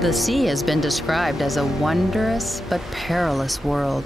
The sea has been described as a wondrous but perilous world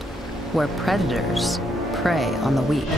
where predators prey on the weak.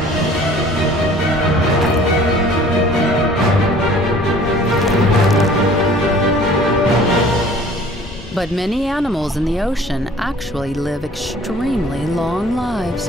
But many animals in the ocean actually live extremely long lives.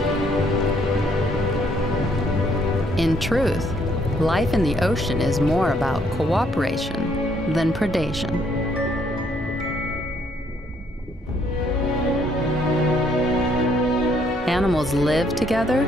In truth, life in the ocean is more about cooperation than predation. Animals live together,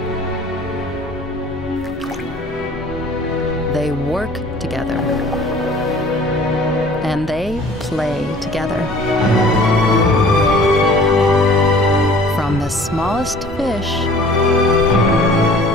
they work together and they play together. From the smallest fish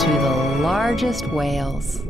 to the largest whales.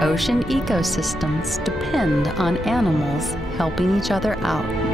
Ocean ecosystems depend on animals helping each other out.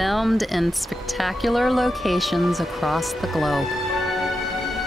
Filmed in spectacular locations across the globe.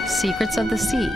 Secrets of the Sea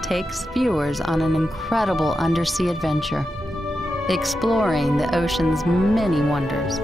takes viewers on an incredible undersea adventure, exploring the ocean's many wonders,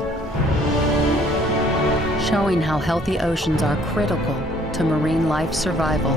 showing how healthy oceans are critical to marine life survival.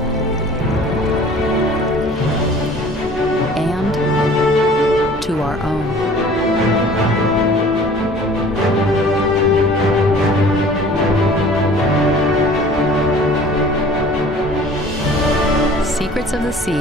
Secrets of the Sea,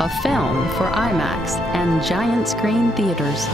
a film for IMAX and giant screen theaters.